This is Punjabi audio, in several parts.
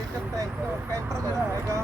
ਜੇਕਰ ਟੈਂਕਰ ਕੈਂਟਰ ਜਿਹੜਾ ਹੈਗਾ,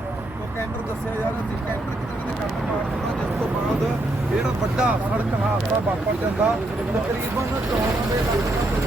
ਉਹ ਕੈਂਟਰ ਦੱਸਿਆ ਜਾ ਰਿਹਾ ਸੀ। ਕੈਂਟਰ ਕਿਤੇ ਕਿਤੇ ਕੱਟ ਮਾਰ ਦਿੰਦਾ ਜਿਸ ਤੋਂ ਬਾਅਦ ਜਿਹੜਾ ਵੱਡਾ ਸੜਕ ਹਾਦਸਾ ਵਾਪਰ ਜਾਂਦਾ, ਤਕਰੀਬਨ 14 ਦੇ ਜਿਹੜੇ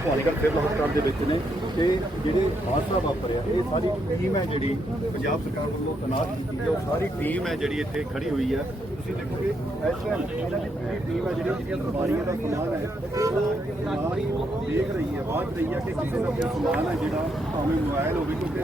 ਭਵਾਨੀਗੜ੍ਹ ਸਿਵਲ ਹਸਪਤਾਲ ਦੇ ਵਿੱਚ ਨੇ ਤੇ ਜਿਹੜੇ ਹਾਦਸਾ ਵਾਪਰਿਆ ਇਹ ਸਾਰੀ ਟੀਮ ਹੈ ਜਿਹੜੀ ਪੰਜਾਬ ਸਰਕਾਰ ਵੱਲੋਂ ਤੈਨਾਤ ਕੀਤੀ ਹੈ। ਉਹ ਸਾਰੀ ਟੀਮ ਹੈ ਜਿਹੜੀ ਇੱਥੇ ਖੜੀ ਹੋਈ ਹੈ। ਤੁਸੀਂ ਦੇਖੋਗੇ ਇਸ ਟਾਈਮ ਇਹਨਾਂ ਦੀ ਪੂਰੀ ਟੀਮ ਹੈ ਜਿਹੜੀ ਬਿਮਾਰੀਆਂ ਦਾ ਸਮਾਨ ਹੈ ਉਹ ਨਾਲ ਦੇਖ ਰਹੀ ਹੈ ਬਾਤ ਰਹੀ ਹੈ ਕਿ ਕਿਸੇ ਦਾ ਕੋਈ ਸਮਾਨ ਹੈ ਜਿਹੜਾ ਭਾਵੇਂ ਮੋਬਾਈਲ ਹੋਵੇ ਕਿਉਂਕਿ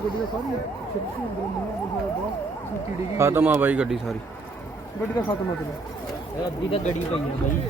ਗੱਡੀ ਦਾ ਸਾਰੀ ਛੱਤੀ ਅੰਦਰ ਮੁੰਨਾ ਬਹੁਤ ਛੱਤੀ ਡਿੱਗੀ ਖਤਮ ਆ ਬਾਈ ਗੱਡੀ ਸਾਰੀ। ਗੱਡੀ ਦਾ ਖਤਮ ਹੋ। ਗਿਆ ਅੱਧੀ ਤਾਂ ਗੜੀ ਪਈ ਹੈ ਬਾਈ।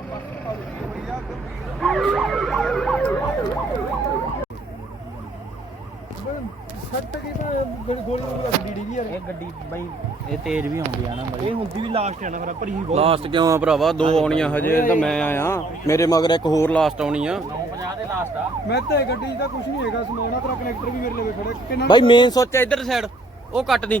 ਛੱਟ ਕੀ ਤਾਂ ਗੋਲ ਗੋਲ ਗੱਡੀ ਡਿੱਗੀ ਯਾਰ ਇਹ ਗੱਡੀ ਬਾਈ ਇਹ ਤੇਜ਼ ਵੀ ਆਉਂਦੀ ਆ ਨਾ ਬਾਈ ਇਹ ਹੁੰਦੀ ਵੀ ਲਾਸਟ ਹੈ ਨਾ ਫਿਰ ਭਰੀ ਬਹੁਤ। ਲਾਸਟ ਕਿਉਂ ਆ ਭਰਾਵਾ? ਦੋ ਆਉਣੀਆਂ ਹਜੇ ਤਾਂ ਮੈਂ ਆਇਆ। ਮੇਰੇ ਮਗਰ ਇੱਕ ਹੋਰ ਲਾਸਟ ਆਉਣੀ ਆ। 950 ਦੇ ਲਾਸਟ ਆ। ਮੈਂ ਤੇ ਗੱਡੀ ਦਾ ਕੁਝ ਨਹੀਂ ਹੈਗਾ ਸਮਾਨ ਆ ਤੇਰਾ ਕਨੈਕਟਰ ਵੀ ਮੇਰੇ ਲਵੇ ਖੜਾ ਕਿੰਨਾ ਬਾਈ ਮੇਨ ਸੋਚ ਆ ਇੱਧਰ ਸਾਈਡ ਉਹ ਕੱਟ ਦੀ।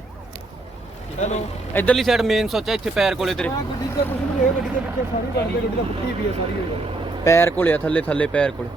ਹੈਲੋ। ਇੱਧਰਲੀ ਸਾਈਡ ਮੇਨ ਸੋਚ ਆ ਇੱਥੇ ਪੈਰ ਕੋਲੇ ਤੇਰੇ। ਆ ਗੱਡੀ ਦਾ ਕੁਝ ਨਹੀਂ ਹੈਗਾ ਗੱਡੀ ਦੇ ਪਿੱਛੇ ਸਾਰੀ ਬੰਦ ਗੱਡੀ ਦਾ ਪੁੱਟੀ ਵੀ ਹੈ ਸਾਰੀ ਹੋਈ ਪੈਰ ਕੋਲੇ ਆ ਥੱਲੇ ਥੱਲੇ ਪੈਰ ਕੋਲੇ।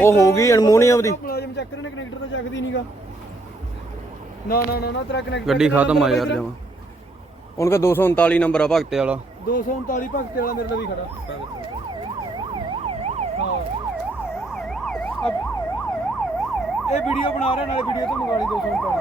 ਉਹ ਹੋ ਗਈ ਅਲਮੂਨੀਅਮ ਦੀ ਮੁਲਾਜ਼ਮ ਚੱਕ ਰਹੇ ਨੇ ਕਨੈਕਟਰ ਤਾਂ ਚੱਕਦੀ ਨਹੀਂਗਾ ਨਾ ਨਾ ਨਾ ਨਾ ਤੇਰਾ ਕਨੈਕਟਰ ਗੱਡੀ ਖਤਮ ਆ ਯਾਰ ਜਮਾ। ਉਹਨਾਂ ਦਾ 239 ਨੰਬਰ ਆ ਭਗਤੇ ਵਾਲਾ। 239 ਭਗਤੇ ਵਾਲਾ ਮੇਰੇ ਨਾਲ ਵੀ ਖੜਾ। ਹਾਂ। ਅਬ ਇਹ ਵੀਡੀਓ ਬਣਾ ਰਿਹਾ ਨਾਲੇ ਵੀਡੀਓ ਤੋਂ ਮੰਗਾ ਲਈ 239 ਇਹਦੇ